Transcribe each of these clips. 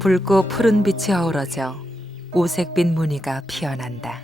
붉고 푸른 빛이 어우러져 오색빛 무늬가 피어난다.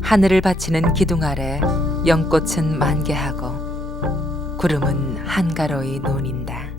하늘을 바치는 기둥 아래 연꽃은 만개하고 구름은 한가로이 논인다.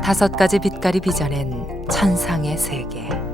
다섯 가지 빛깔이 빚어낸 천상의 세계.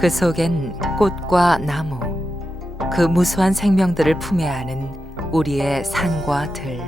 그 속엔 꽃과 나무, 그 무수한 생명들을 품에 안은 우리의 산과 들,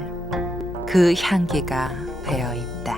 그 향기가 배어 있다.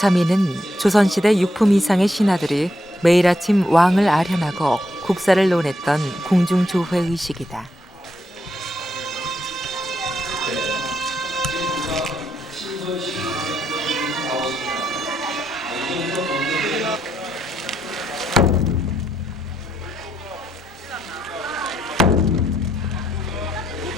참이는 조선시대 유품 이상의 신하들이 매일 아침 왕을 아련하고 국사를 논했던 궁중조회 의식이다.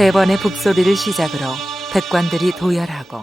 세 번의 북소리를 시작으로 백관들이 도열하고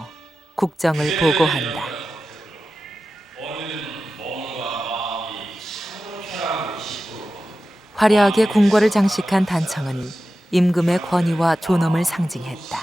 국정을 보고한다. 화려하게 궁궐을 장식한 단청은 임금의 권위와 존엄을 상징했다.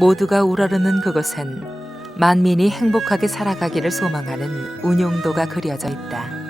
모두가 우러르는 그곳엔 만민이 행복하게 살아가기를 소망하는 운용도가 그려져 있다.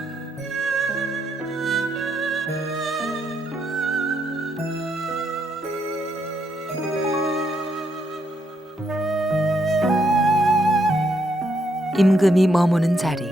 임금이 머무는 자리,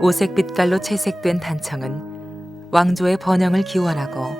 오색 빛깔로 채색된 단청은 왕조의 번영을 기원하고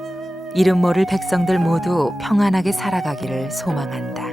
이름 모를 백성들 모두 평안하게 살아가기를 소망한다.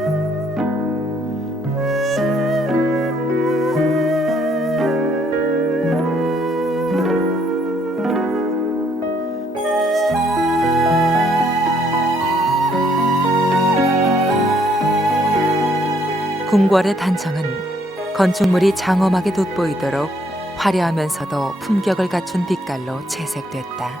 궁궐의 단청은 건축물이 장엄하게 돋보이도록 화려하면서도 품격을 갖춘 빛깔로 채색됐다.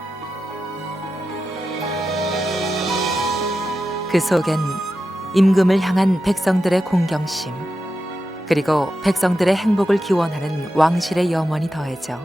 그 속엔 임금을 향한 백성들의 공경심, 그리고 백성들의 행복을 기원하는 왕실의 염원이 더해져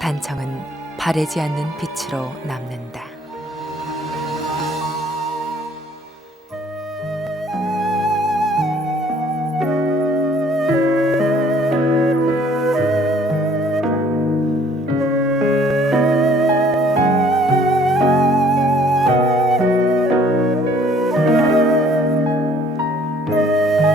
단청은 바래지 않는 빛으로 남는다.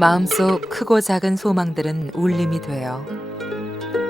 마음속 크고 작은 소망들은 울림이 되어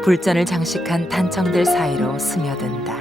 불전을 장식한 단청들 사이로 스며든다.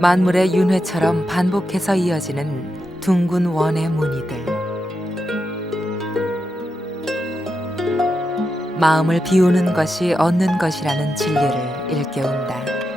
만물의 윤회처럼 반복해서 이어지는 둥근 원의 무늬들. 마음을 비우는 것이 얻는 것이라는 진리를 일깨운다.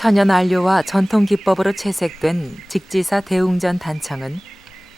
천연 안료와 전통 기법으로 채색된 직지사 대웅전 단청은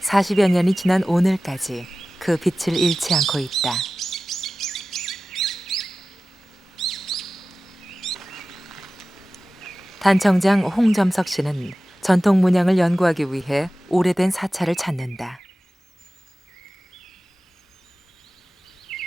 40여 년이 지난 오늘까지 그 빛을 잃지 않고 있다. 단청장 홍점석 씨는 전통 문양을 연구하기 위해 오래된 사찰을 찾는다.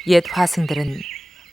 옛 화승들은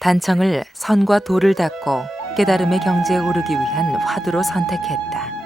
단청을 선과 도를 닦고 깨달음의 경지에 오르기 위한 화두로 선택했다.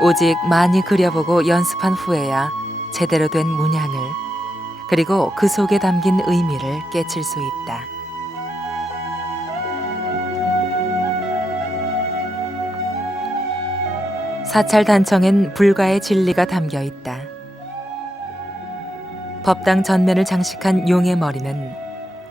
오직 많이 그려보고 연습한 후에야 제대로 된 문양을 그리고 그 속에 담긴 의미를 깨칠 수 있다. 사찰 단청엔 불가의 진리가 담겨 있다. 법당 전면을 장식한 용의 머리는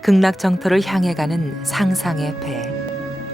극락 정토를 향해 가는 상상의 배,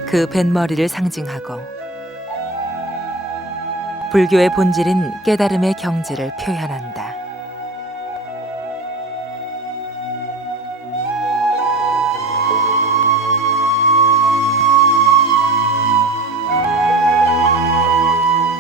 그 뱃머리를 상징하고 불교의 본질인 깨달음의 경지를 표현한다.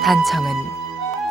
단청은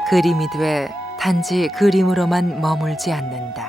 그림이 돼 단지 그림으로만 머물지 않는다.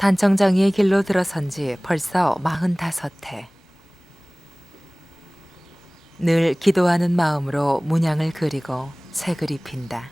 단청장이의 길로 들어선 지 벌써 45해. 늘 기도하는 마음으로 문양을 그리고 색을 입힌다.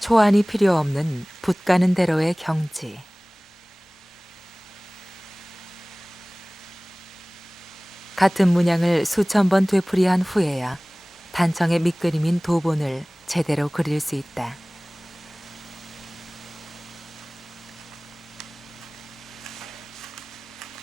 초안이 필요 없는 붓 가는 대로의 경지. 같은 문양을 수천 번 되풀이한 후에야 단청의 밑그림인 도본을 제대로 그릴 수 있다.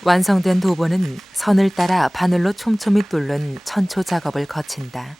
완성된 도본은 선을 따라 바늘로 촘촘히 뚫는 천초 작업을 거친다.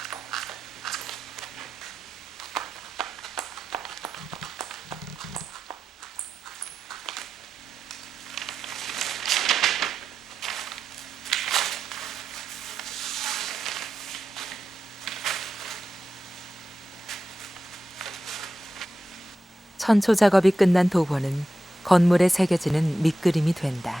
천초 작업이 끝난 도본은 건물에 새겨지는 밑그림이 된다.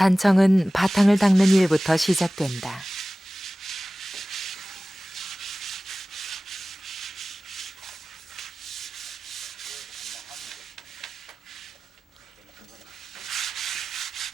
단청은 바탕을 닦는 일부터 시작된다.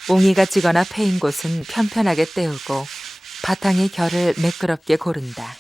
옹이가 찌거나 패인 곳은 편편하게 떼우고 바탕의 결을 매끄럽게 고른다.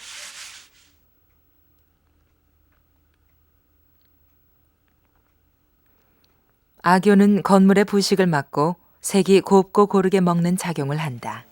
악교는 건물의 부식을 막고 색이 곱고 고르게 먹는 작용을 한다.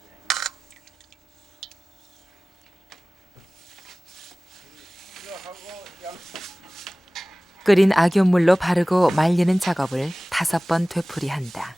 끓인 악연물로 바르고 말리는 작업을 다섯 번 되풀이한다.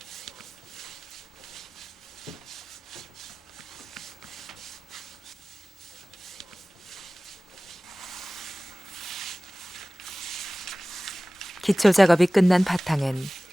기초 작업이 끝난 바탕엔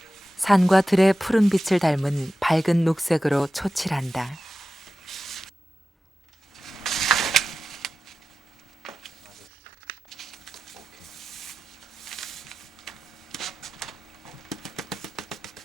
산과 들의 푸른 빛을 닮은 밝은 녹색으로 초칠한다.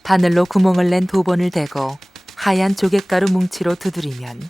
바늘로 구멍을 낸 도번을 대고 하얀 조갯가루 뭉치로 두드리면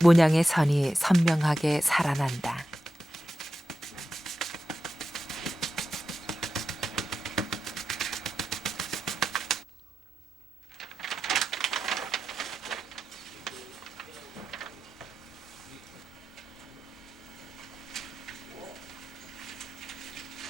문양의 선이 선명하게 살아난다.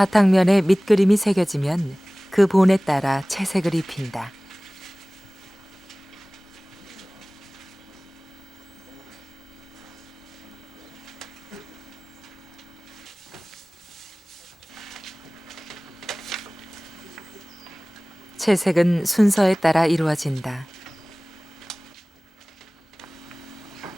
바탕면에 밑그림이 새겨지면 그 본에 따라 채색을 입힌다. 채색은 순서에 따라 이루어진다.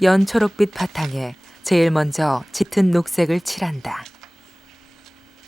연초록빛 바탕에 제일 먼저 짙은 녹색을 칠한다.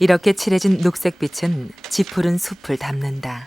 이렇게 칠해진 녹색빛은 짙푸른 숲을 담는다.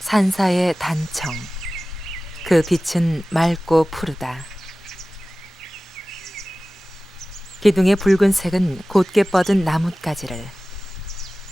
산사의 단청. 그 빛은 맑고 푸르다. 기둥의 붉은색은 곧게 뻗은 나뭇가지를,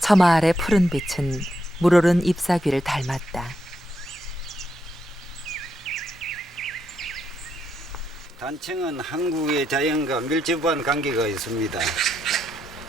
처마 아래 푸른 빛은 물오른 잎사귀를 닮았다. 단청은 한국의 자연과 밀접한 관계가 있습니다.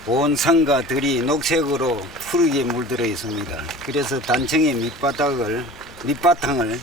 온 산과 들이 녹색으로 푸르게 물들어 있습니다. 그래서 단청의 밑바닥을 밑바탕을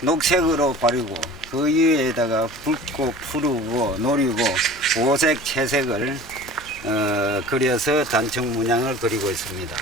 녹색으로 바르고 그 위에다가 붉고 푸르고 노리고 오색 채색을 어, 그려서 단청 문양을 그리고 있습니다.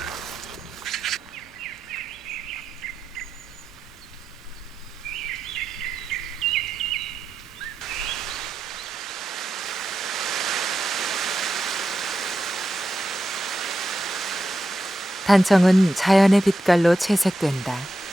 단청은 자연의 빛깔로 채색된다.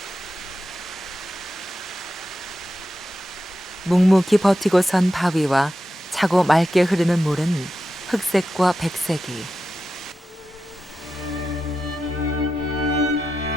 묵묵히 버티고 선 바위와 차고 맑게 흐르는 물은 흑색과 백색이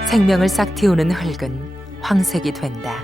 생명을 싹 틔우는 흙은 황색이 된다.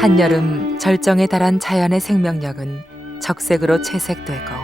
한여름 절정에 달한 자연의 생명력은 적색으로 채색되고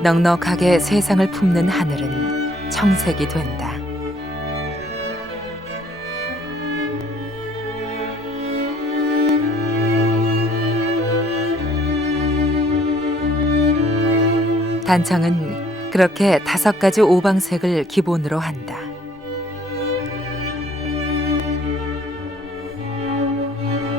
넉넉하게 세상을 품는 하늘은 청색이 된다. 단청은 그렇게 다섯 가지 오방색을 기본으로 한다.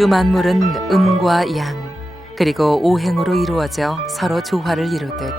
우주 만물은 음과 양, 그리고 오행으로 이루어져 서로 조화를 이루듯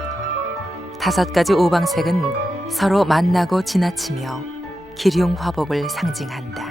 다섯 가지 오방색은 서로 만나고 지나치며 기륭 화복을 상징한다.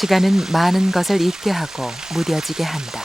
시간은 많은 것을 잊게 하고 무뎌지게 한다.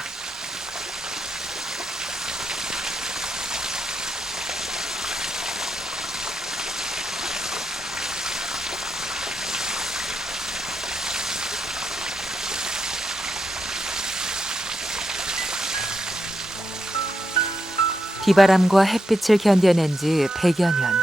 비바람과 햇빛을 견뎌낸 지 100여 년.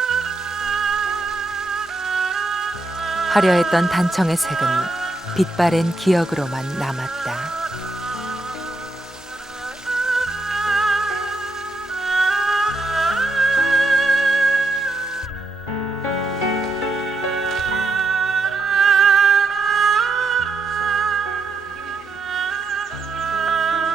화려했던 단청의 색은 빛바랜 기억으로만 남았다.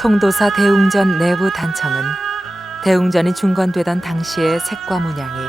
통도사 대웅전 내부 단청은 대웅전이 중건되던 당시의 색과 문양이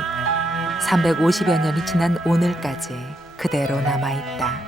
350여 년이 지난 오늘까지 그대로 남아 있다.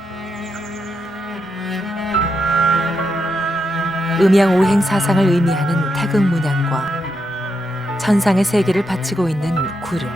음양 오행 사상을 의미하는 태극 문양과 천상의 세계를 바치고 있는 구름.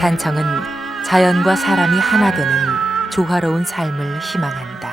단청은 자연과 사람이 하나 되는 조화로운 삶을 희망한다.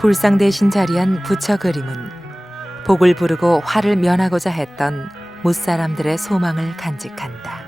불상 대신 자리한 부처 그림은 복을 부르고 화를 면하고자 했던 무사람들의 소망을 간직한다.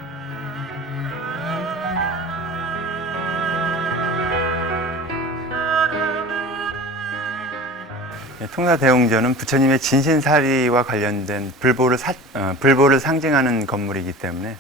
예, 통사대웅전은 부처님의 진신사리와 관련된 불보를, 사- 어, 불보를 상징하는 건물이기 때문에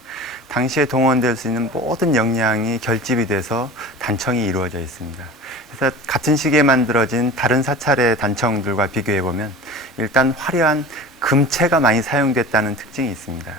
당시에 동원될 수 있는 모든 역량이 결집이 돼서 단청이 이루어져 있습니다. 그래서 같은 시기에 만들어진 다른 사찰의 단청들과 비교해 보면 일단 화려한 금체가 많이 사용됐다는 특징이 있습니다.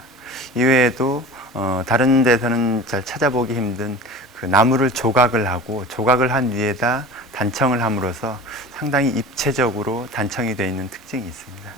이외에도 어, 다른 데서는 잘 찾아보기 힘든 그 나무를 조각을 하고 조각을 한 위에다 단청을 함으로써 상당히 입체적으로 단청이 되어 있는 특징이 있습니다.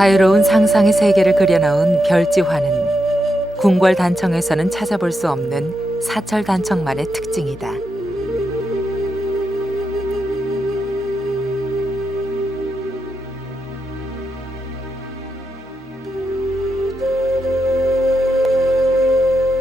자유로운 상상의 세계를 그려넣은 별지화는 궁궐 단청에서는 찾아볼 수 없는 사철 단청만의 특징이다.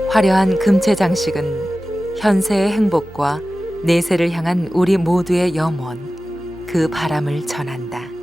화려한 금체 장식은 현세의 행복과 내세를 향한 우리 모두의 염원, 그 바람을 전한다.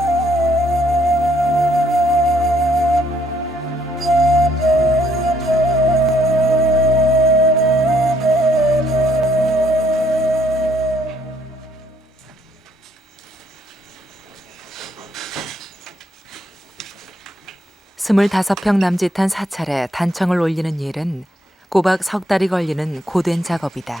스물다섯 평 남짓한 사찰에 단청을 올리는 일은 꼬박 석 달이 걸리는 고된 작업이다.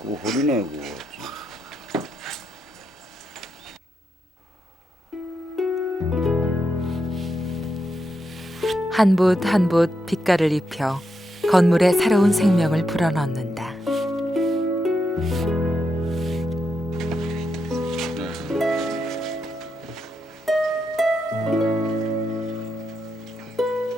그 허리네 그. 한붓 한붓 빛깔을 입혀 건물에 새로운 생명을 불어넣는다.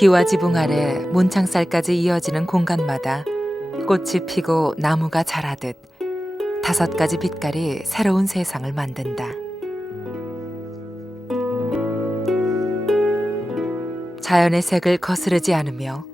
기와 지붕 아래 문창살까지 이어지는 공간마다 꽃이 피고 나무가 자라듯 다섯 가지 빛깔이 새로운 세상을 만든다. 자연의 색을 거스르지 않으며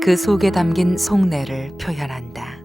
그 속에 담긴 속내를 표현한다.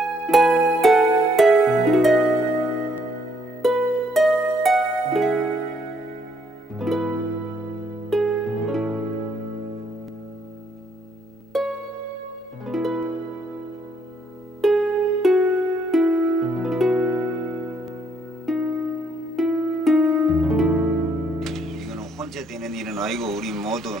혼자 되는 일은 아니고 우리 모두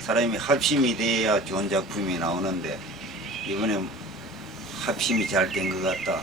사람이 합심이 돼야 좋은 작품이 나오는데 이번에 합심이 잘 된 것 같다.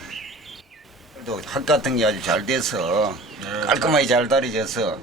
또 학 같은 게 아주 잘 돼서 깔끔하게 잘 다려져서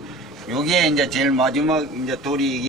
요게 이제 제일 마지막 이제 돌이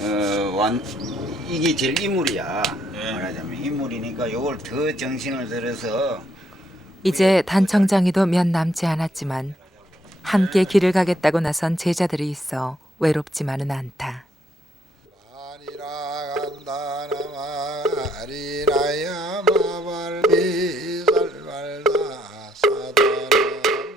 어, 완 이게 제일 인물이야. 말하자면 인물이니까 요걸 더 정신을 들여서 이제 단청장이도 몇 남지 않았지만 함께 길을 가겠다고 나선 제자들이 있어 외롭지만은 않다.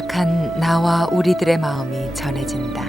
미약한 나와 우리들의 마음이 전해진다.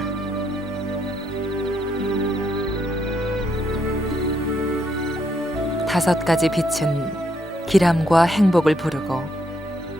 다섯 가지 빛은 기람과 행복을 부르고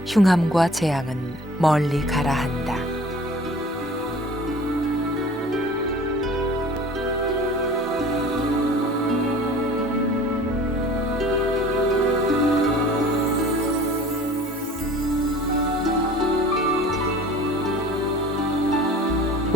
흉함과 재앙은 멀리 가라 한다.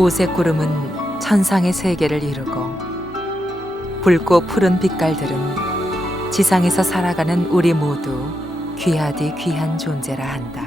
오색 구름은 천상의 세계를 이루고 붉고 푸른 빛깔들은 지상에서 살아가는 우리 모두 귀하디 귀한 존재라 한다.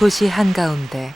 도시 한가운데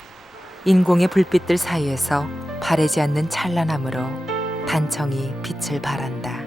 인공의 불빛들 사이에서 바래지 않는 찬란함으로 단청이 빛을 발한다.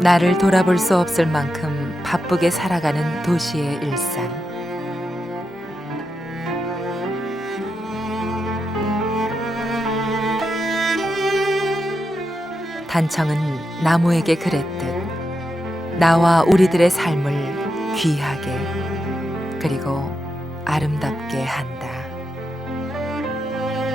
나를 돌아볼 수 없을 만큼 바쁘게 살아가는 도시의 일상. 단청은 나무에게 그랬듯 나와 우리들의 삶을 귀하게 그리고 아름답게 한다.